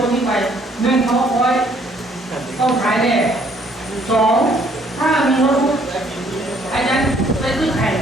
ตรงนี้ไปหนึ่งเขาคอยต้องขายแน่สองถ้ามีโน้ตบุ๊กอาจารย์ไปซื้อแข่ง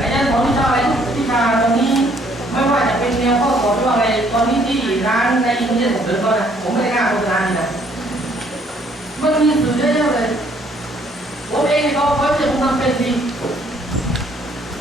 อาจารย์สอนวิชาอะไรทุกวิชาตรงนี้ไม่ว่าจะเป็นแนวข้อสอบหรือว่าอะไรตอนนี้ที่ร้านในอินเทอร์เน็ตผมเดินก็นะผมไม่ได้กล้าโฆษณานี่นะมันมีสื่อเยอะแยะเลยผมเองเขาเขาจะผมทำเป็นสิง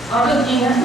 เอาเรื่องจริงนะ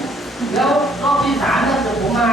แล้วรอบที่สามถ้าเกิดผมมา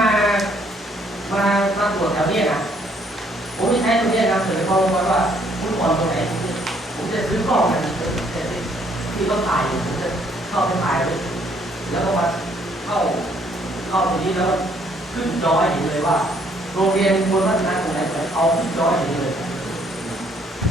มามาตรวจแถวเนี้ยนะ ผมไม่ใช้ตัวเนี้ยครับเสร็จเขาบอกว่าคุณอ่อนตรงไหน ผมจะซื้อกล้องนะที่เขาถ่ายอยู่ผมจะเข้าไปถ่ายเลยแล้วก็มาเข้าเข้าตรงนี้แล้วขึ้นจอให้เห็นเลยว่า โรงเรียนบนวัฒนาตรงไหนเอาขึ้นจอให้เห็นเลย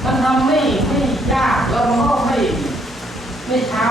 มันทำไม่ไม่ยากแล้วมันก็ไม่ไม่ช้า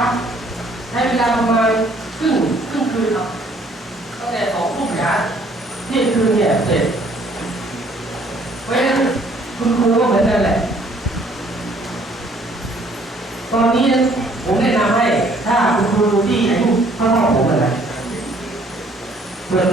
ใช้เวลาประมาณครึ่งครึ่งคืนครับตั้งแต่สองทุ่มยาเที่ยงคืนเนี่ยเสร็จ รูก็เหมือนกันแหละ ตอนนี้ผมแนะนำให้ ถ้าคุณครูที่อายุเท่าๆผมนะเป็น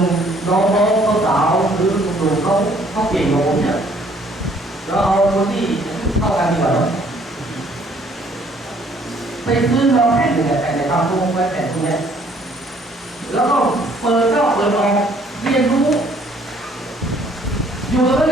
น้องๆเขาสาวหรือคุณครูเขาเขาเก่งกว่าผมเนี่ยเราเอาคนที่เท่ากันดีกว่าเนอะไปซื้อเราแผ่นหนึ่งอะแผ่นในความรู้ไว้แผ่นตรงนี้แล้วก็เปิดก็เปิดออกเรียนรู้อยู่ตรงนั้น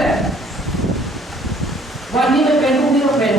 วันนี้ไม่เป็นพรุ่งนี้ก็เป็น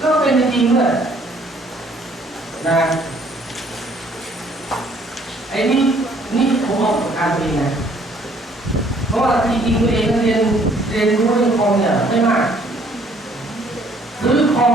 ก็เป็นจริงๆด้วยนะไอ้นี่นี่ผมเอาประการตัวเองนะเพราะว่าจริงๆตัวเองเรียนเรียนรู้เรื่องคอมเนี่ยไม่มากซื้อคอม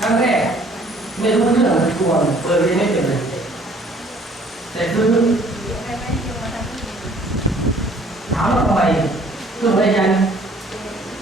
ครั้งแรกไม่รู้เรื่องเลยตัวเปิดเรียนไม่เป็นเลยแต่ซื้อถามว่าทำไมเครื่องอาจารย์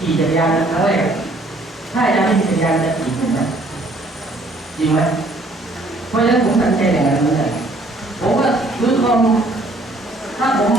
ขี่จักรยานครั้งแรกถ้าอาจารย์ไม่มีจักรยานจะขี่ขึ้นไหมจริงไหมเพราะฉะนั้นผมตัดใจอย่างนั้นเหมือนกันผมก็ซื้อคอมถ้าผม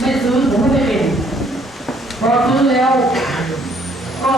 ไม่ซื้อผมไม่เป็นพอซื้อแล้ว ก็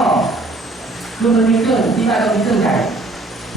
คือมันมีเครื่องที่บ้านก็มีเครื่องใหญ่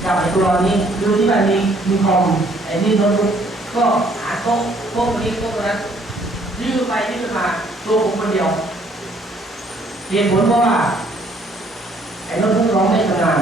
กับไอ้ตัวนี้คือที่บ้านมีมีคอมไอ้นี่โน้ตบุ๊กก็หาโต๊ะโต๊ะนี้โต๊ะนั้นยื้อไปยื้อมาตัวผมคนเดียว เหตุผลเพราะว่าไอ้รถทุกร้องไม่ทำงาน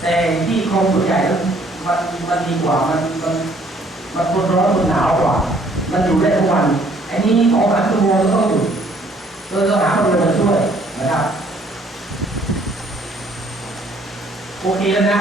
แต่ที่คอมส่วนใหญ่มันมันดีกว่ามันมันมันทนร้อนทนหนาวกว่า มันอยู่ได้ทุกวันไอ้นี้สองสามชั่วก็ต้องหยุดเราต้องหาคนมาช่วยนะครับโอเคแล้วนะ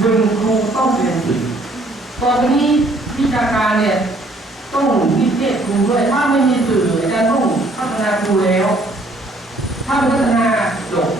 หนึ่งครูต้องเรียนสื่อตอนนี้วิชาการเนี่ยต้องนิเทศครูด้วยถ้าไม่มีสื่ออาจารย์ต้องพัฒนาครูแล้ว ถ้าพัฒนาจบ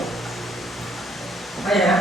เข้าใจนะ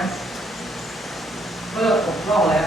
เพื่อปกป้องแล้ว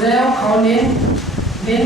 แล้วเขาเน้น เน้น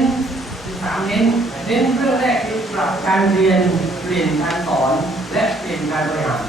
สามเน้น เน้นเรื่องแรกคือปรับการเรียนเปลี่ยนการสอน และเปลี่ยนการบริหาร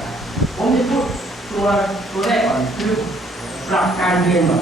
ผมจะพูดตัวตัวแรกก่อนคือปรับการเรียนก่อน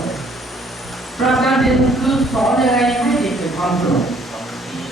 ปรับการเรียนคือสอนยังไงให้เด็กเกิดความสนุก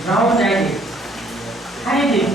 เราใจเด็กให้เด็ก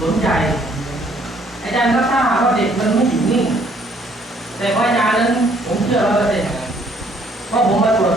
สนใจ อาจารย์ก็ทราบว่าเด็กมันไม่อยู่นิ่ง แต่พออาจารย์นั้นผมเชื่อร้อยเปอร์เซ็นต์เพราะผมมาตรวจ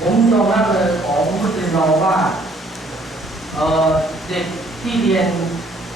ผมยอมรับเลยของผู้เรียนเราว่าเด็กที่เรียน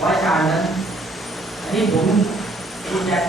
วิชานั้น อันนี้ผมยืนยัน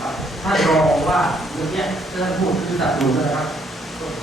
กับท่านรองว่าเมื่อกี้ท่านพูดคือตัดดูนะครับ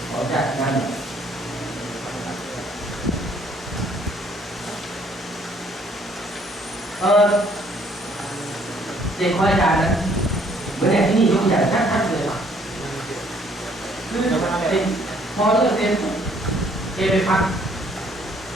ขอจัดงาน เออเด็กวิชานั้นเหมือนอย่างที่นี่ยกตัวอย่างชัดๆเลยคือเด็กพอเลิกเรียนปุ๊บเอไปพัก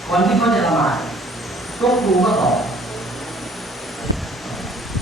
ก่อนที่เขาจะละหมาดก็ครูก็สอน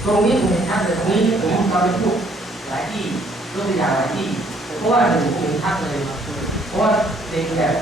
ตรงนี้ผมเห็นชัดเลยตรงนี้ผมมาไปพูดหลายที่ยกตัวอย่างหลายที่เพราะว่าหนึ่งผมเห็นชัดเลยเพราะว่าเด็กแบบ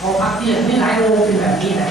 พอพักเที่ยงนี่หลายโรงเป็นแบบนี้นะ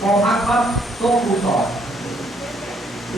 พอพักปั๊บโต๊ะครูสอน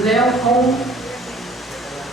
แล้วเขา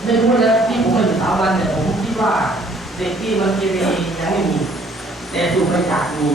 ไม่รู้นะที่ผมมาอยู่สามวันเนี่ยผมคิดว่าเด็กที่มันเกเรยังไม่มี แต่สูบไปจากมี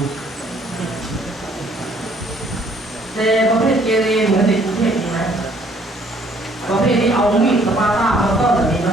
แต่ประเภทเกเรเหมือนเด็กกรุงเทพมีไหมประเภทที่เอามีดสปาต้ามาต้อนแบบนี้ไหม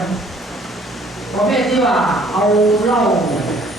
ประเภทที่ว่าเอาเหล้า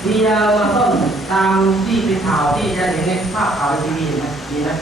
มียามาต้นตามที่เป็นข่าวที่จะเห็นในภาพข่าวทีวีนะมีนะ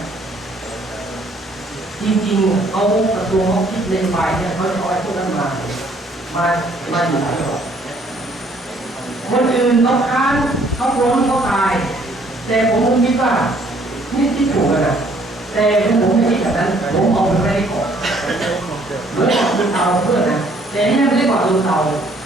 จริงๆเขากระทรวงเขาคิดในฝ่ายเนี่ยเขาจะเอาไอ้พวกนั้นมา มามาอยู่ที่เราคนอื่นเขาค้านเขาล้มเขาตาย แต่ผมคิดว่านี่ที่ถูกนะแต่ผมไม่คิดแบบนั้นผมเอาไปไว้ในกรอบเหมือนกับดูเตาเพื่อนนะแต่นี่ไม่ได้กว่าดูเตา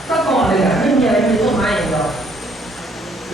ก็ก่อนเลยอะไม่มีอะไรมีต้นไม้อย่างเดียว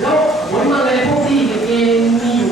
แล้วผลมาเลยพวกที่เองมีอยู่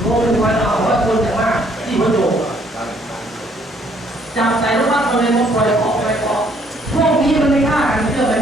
โรงพยาบาลเอาว่าคนอย่างมากที่หัวโจก จับใส่รถบัสมาเลยมาปล่อยเกาะปล่อยเกาะพวกนี้มันไม่ฆ่ากันเชื่อไหม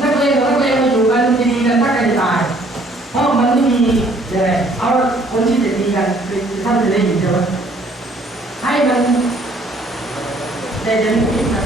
นักเลงกับนักเลงมาอยู่กันดีๆกันถ้ากันจะตาย เพราะมันไม่มียังไงเอาคนที่จะดีกันเป็นท่านจะได้ยินใช่ไหมให้มันแต่จะไม่คิดนะ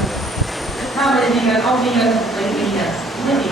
ถ้าไม่ดีกันเอาดีกันเป็นดีเนี่ยไม่ดี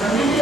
มันไม่ได้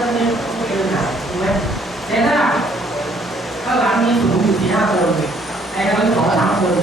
มันไม่ไม่เดินหนาถูกไหมแต่ถ้าถ้าหลังมีสูงอยู่สี่ห้าคนไอ้คนสองสามคน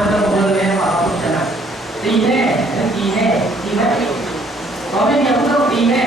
มันจะเดินเลยว่าเราชนะตีแน่แล้วตีแน่ตีไหมต่อไม่มีเราต้องตีแน่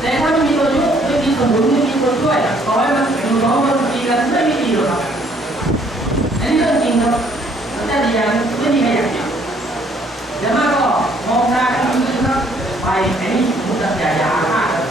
แต่ถ้าไม่มีตัวยุไม่มีสมุนไม่มีตัวช่วยขอให้มันอยู่สองคนดีกันไม่มีดีหรอกครับอันนี้เรื่องจริงครับแต่ดีอย่างไม่มีใครอยากเห็นเดี๋ยวมากก็มองหน้ากันยืนครับไปไอ้นี่มุดอย่าอย่าฆ่ากัน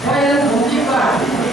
เพราะฉะนั้นผมคิดว่า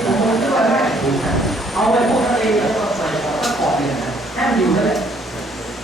ผมคิดว่าได้ถูกนะเอาไปพวกทะเลแล้วก็ใส่ของตะกอบเลยนะแค่อยู่นั่นแหละ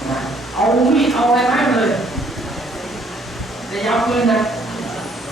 นะเอามีดเอาอะไรให้มันเลยแต่อยาวปืนนะ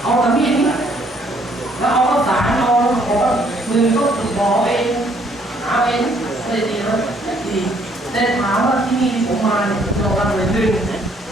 เอาแต่มีดนี่แล้วเอาข้าวสารเอาของมือก็หมอเองหาเองไม่ดีแล้วไม่ดีแต่ถามว่าที่นี่ผมมาเนี่ยผมยอมรับเลยหนึ่ง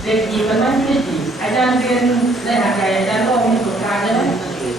เด็กจีบกันไหมไม่ได้จีบอาจารย์เรียนในหาดใหญ่อาจารย์โลกมีประสบการณ์ใช่ไหม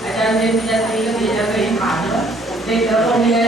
อาจารย์เรียนปริญญาตรีก็ดีอาจารย์เคยเห็นผ่านใช่ไหมเด็กแต่ละคนนี่ไง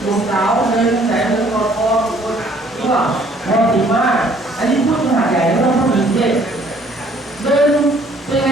หนุ่มสาวเดินแต่เดินคอคอคนนี่ว่ามอสีมากอันนี้พูดถึงหาดใหญ่ไม่ต้องพูดถึงกรุงเทพเดินเป็นไง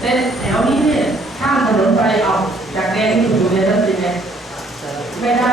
แต่แถวนี้เนี่ยข้ามถนนไปเอาจากแดงที่อยู่เรียนนั้นเป็นไงไม่ได้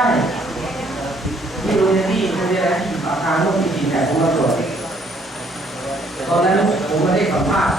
ที่โรงเรียนที่โรงเรียนอะไรที่ปากทางโลกที่สี่แต่ผมมาตรวจตอนนั้นผม ไม่ได้สัมภาษณ์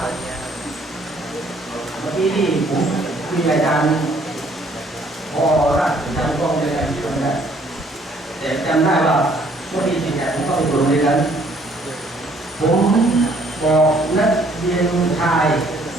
เมื่อกี้ที่ผมคุยกับอาจารย์พอรัฐอาจารย์กองเรียนอะไรที่ตรงนั้นแต่จำได้ว่าเมื่อปีสี่แต่ผมก็ไปตรวจโรงเรียนนั้นผมบอกนักเรียนชาย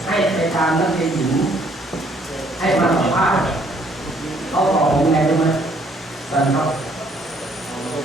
ให้ไปตามนักเรียนหญิงให้มาสัมภาษณ์เขาตอบผมไงรู้ไหมตอนครับ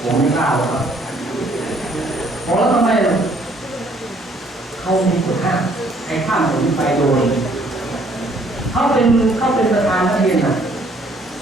ผมไม่กล้าหรอกครับผมแล้วทำไม เขามีกฎห้ามให้ข้ามถนนไปโดยเขาเป็นเขาเป็นประธานนักเรียนนะ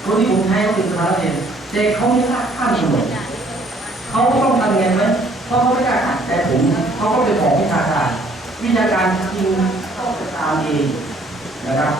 คนที่ผมใช้เขาเป็นประธานนักเรียนแต่เขาไม่กล้าข้ามถนนเขาต้องทำยังไงไหมเพราะเขาไม่กล้าขัดแต่ผมเขาก็เป็นของวิชาการวิชาการจริงต้องไปตามเองนะครับ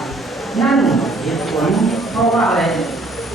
นั่นเหตุผลเพราะว่าอะไร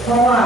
เพราะว่า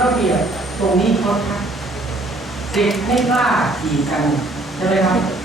ระเบียบตรงนี้เขาชัดเด็กไม่กล้าขี่กันใช่ไหมครับ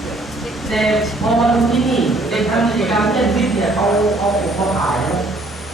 แต่พอมาดูที่นี่เด็กทำกิจกรรมเช่นวิทย์เนี่ยเขาเอาผมเขาผ่าแล้ว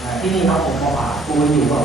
อ่าที่นี่เขาผมเขาผ่าปูอยู่ก็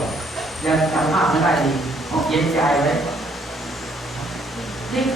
ยังจำภาพไม่ได้ดีเขาเย็นใจเลย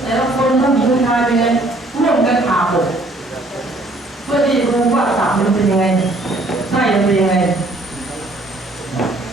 แต่ละคนทั้งหญิงชายเป็นไงร่วมกันผ่าผมเพื่อที่จะรู้ว่าตับมันเป็นยังไงไส้มันเป็นยังไง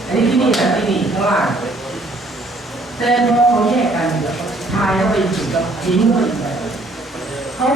อันนี้ที่นี่นะที่นี่ข้างล่างแต่พอเขาแยกกันชายเขาไปอยู่กับหญิงเขา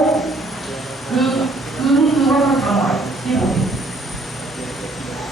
คือคือนี่คือว่าเขาทำใหม่ที่ผม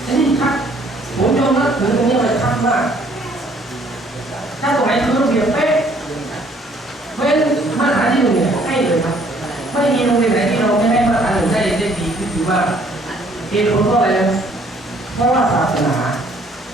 อันนี้ชัดผมยอมรับถึงตรงนี้เลยชัดมากถ้าตรงไหนคือระเบียบเป๊ะเว้นมาตรฐานที่หนึ่งเนี่ยให้เลยครับ ไม่มีโรงเรียนไหนที่เราไม่ได้มาตรฐานหนึ่งได้ได้ดีก็คือว่าเหตุผลเพราะอะไรเพราะว่าศาสนา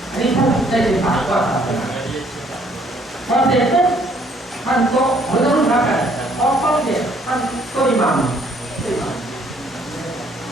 อันนี้พูดได้เป็นปากว่าศาสนาพอเสร็จปุ๊บท่านก็เหมือนกับรุ่นรักกันพอเข้าเสร็จท่านก็อิหมัมก็อิหมัม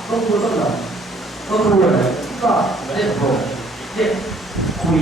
ก็ครูก็หล่อก็ครูเลยก็เรียกโปรเรียกคุย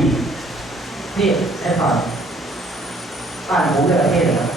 นี่ไอ้ฝั่งบ้านผมในประเทศนะ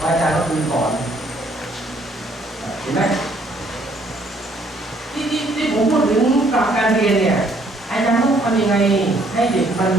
อาจารย์ก็คุยก่อนเห็นไหมที่ที่ที่ผมพูดถึงกับการเรียนเนี่ยอาจารย์ต้องทำยังไงให้เด็กมัน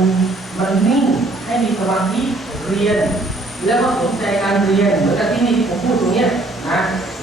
มันนิ่งให้มีสมาธิเรียน แล้วก็สนใจการเรียนเหมือนกับที่นี่ที่ผมพูดตรงเนี้ยนะ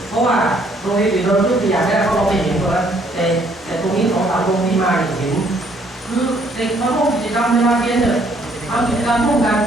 เพราะว่า โรงเรียนอื่นเรายกตัวอย่างได้เพราะเราไปเห็นตรงนั้นแต่แต่ตรงนี้สองสามโรงที่มาเนี่ยเห็นคือเด็กมาร่วมกิจกรรมในวันเรียนเนี่ยทำกิจกรรมร่วมกัน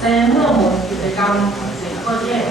แต่เมื่อหมดกิจกรรมเด็กก็แยก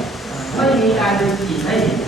ไม่มีการดินขี่ให้เห็น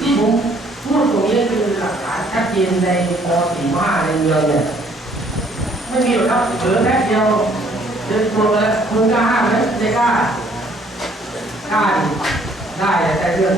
ที่ผมพูดตรงนี้คือหลักฐานชัดเจนในป .45 ในเมืองเนี่ยไม่มีหรอกครับเผลอแป๊บเดียวเดินตัวแล้วคุณกล้าห้าไหมไม่กล้ากล้าดิได้แต่เรื่อง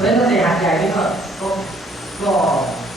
ราะฉะนั้นตั้งแต่หัดใหญ่นี่ก็ก็ก็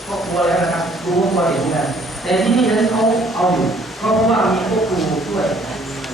ก็กลัวแล้วนะครับรู้ว่ากลัวเห็นกันแต่ที่นี่นั้นเขาเอาอยู่ก็เพราะว่ามีพวกครูช่วย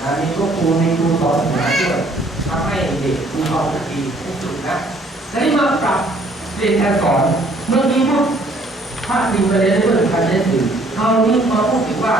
นะมีพวกครูมีครูสอนภาษาช่วยทำให้เด็กมีความสติที่สุดนะแล้วนี่มาปรับเรียนการสอนเมื่อกี้พูดพาดพิงไปเลยเรื่องการเรียนสื่อคราวนี้มาพูดถึงว่า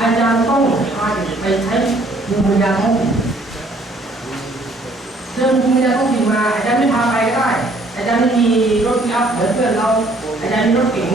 อาจารย์ต้องพาเด็กไปใช้ภูมิปัญญาท้องถิ่นเชิญภูมิปัญญาท้องถิ่นมาอาจารย์ไม่พาไปก็ได้าจารย์มีรถปิกอัพเหมือนเพื่อนเรา อาจารย์มีรถเก๋ง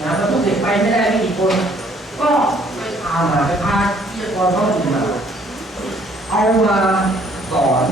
นะบรรทุกเด็กไปไม่ได้ไม่กี่คน ก็ไปพามาไปพาเที่กรท้องถิ่นมาเอามาสอน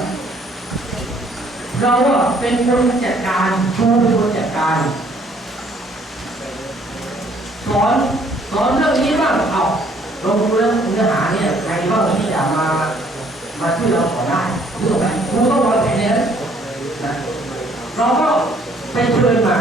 เราอะเป็นคนจัดการครูเป็นคนจัดการสอนสอนเรื่องนี้บ้างเอาลองดูเรื่องเนื้อหาเนี่ยใครบ้างที่จะมา มาช่วยเราสอนได้รู้ไหมครูต้องวางแผ เราก็ไปเชิญมา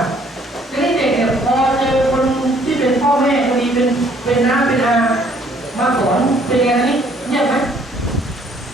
ทีนี้เด็กเนี่ยพอเจอคนที่เป็นพ่อแม่คนนี้เป็นเป็นน้าเป็นอามาสอนเป็นยังไงนี่เงียบไหม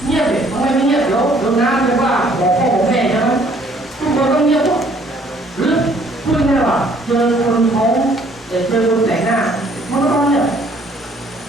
เงียบเลยทำไมไม่เงียบเดี๋ยวเดี๋ยวน้าจะว่าบอกพ่อบอกแม่ใช่ไหมทุกคนต้องเงียบหมดหรือพูดง่ายว่าเจอคนท้องเจอคนแต่งหน้ามันก็ต้องเงียบ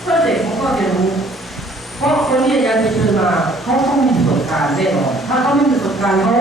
เพื่อเด็กผมก็เรียนรู้เพราะคนที่อาจารย์ไปเชิญมาเขาต้องมีประสบการณ์แน่นอนถ้าเขาไม่มีประสบการณ์เขา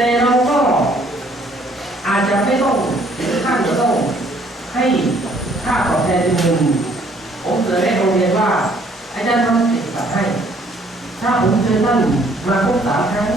แต่เราก็อาจจะไม่ต้องถึงขั้นจะต้องให้ค่าตอบแทนเป็นเงินผมเคยให้โรงเรียนว่าอาจารย์ทำกิจกรรมให้ ถ้าผมเชิญท่านมาครบสามครั้ง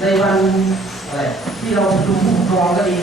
ในวันอะไรที่เราประชุมผู้ปกครองก็ดี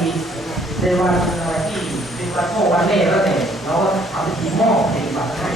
ในวันอะไรที่เป็นวันพ่อวันแม่แล้วแต่เราก็ทำพิธีมอบกิจกรรมให้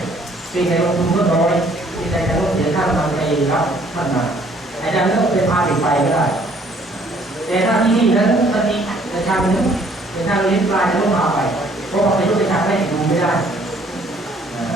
เป็นไงลงทุนก็น้อยเป็นไงจะต้องเสียค่าน้ำมันไปรับท่านมาอาจารย์ก็ต้องไปพาเด็กไปก็ได้ แต่ถ้าที่นี่นั้นบางทีในทางนึงในทางเลี้ยงปลายจะต้องพาไป เพราะว่าไปรูปไปทางไม่ดูไม่ได้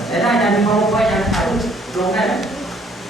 แต่ถ้าอาจารย์มีความรู้อาจารย์ถ่ายรูปลงได้ไหม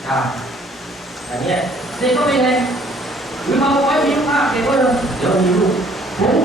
อ่าอันนี้ยเด็กก็เป็นไงหรือมาไว้มีภาพเด็กก็เลยเดี๋ยวมีรูปผม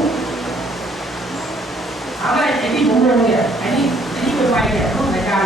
ถามว่าไอ้ที่ผมลงเนี่ยไอ้นี่ไอ้นี่ไปไปเนี่ยรูปในการ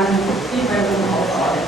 ที่ไปลงของสอนเนี่ย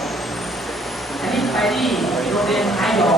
อันนี้ไปที่โรงเรียนไอยอ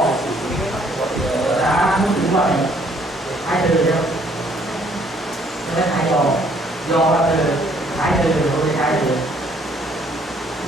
พูดถึงว่าเนี่ยท้ายเธอเนี่ยไม่ท้ายยอยอเธอท้ายเธอเขาไม่ท้ายเธอ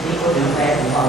นี่คนถึงแฟนของเรา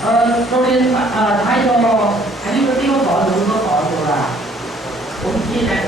เออโรงเรียนเอ่อท้ายยออันนี้คนที่เขาสอนหรือเขาสอนโบราณผมที่นั่น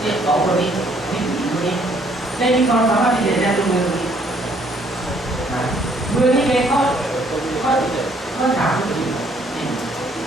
เนี่ยสองคนนี้นี่คนนี้ได้มีความสามารถที่จะเรียนรู้มือนี้มือนี้เองเขาเขาเขาถามผู้หญิง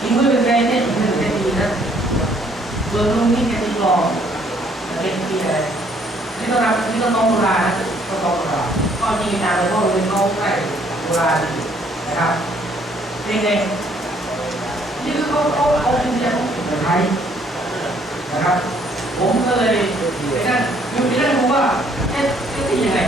อีกมือเป็นแกเนี่ยอีกมือเป็นดีนะส่วนลุงนี่แกตีกลองเป็นที่อะไรนี่ต้องรับนี่ต้องต้องโบราณนะต้องต้องโบราณก็จริงจังเลยเพราะเป็นเขาใกล้โบราณนะครับเป็นไงนี่คือเขาเขาเขาเป็นเรื่องของไทยนะครับ ผมก็เลยไปนั่งอยู่ที่นั่นดูว่าเอ๊ะเอ๊ะที่ยังไง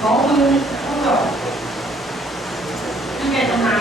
สองมือเขาแบบที่แกทำงาน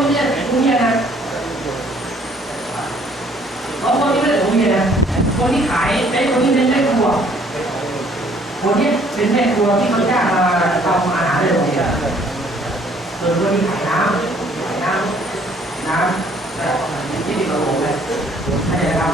คนนี้เนี่ยผมเนี่ยนะเของคนนี้ไม่ได้ผมเนี่ยนะคนที่ขายไอ้คนนี้เป็นแม่ครัวคนเนี้ยเป็นแม่ครัวที่เขาจ้างมาทำอาหารในโรงเรียนส่วนคนที่ขายน้ำขายน้ำน้ำที่ติดกระโหลกเลยเข้าใจครับ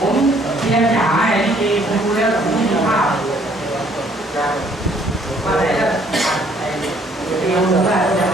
ผมเพียงจะหาไอ้นี่เองผมดูแล้วผมไม่มีภาพมาไหนแล้วไอ้เดียวหรือว่าจะ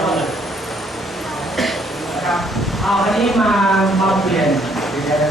เอาอันนี้มามาเปลี่ยนเดี๋ยวนะ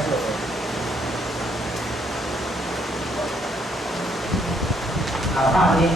เอาภาพนี้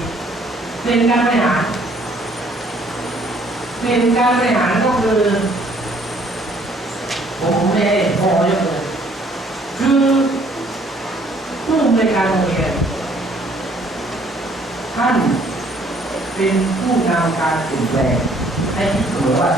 เป็นการบริหารเป็นการบริหารก็คือผมไม่พอยกเลยคือผู้อำนการโรงเรียนท่านเป็นผู้นำการเปลี่ยนแปลงให้คิดเสมอว่า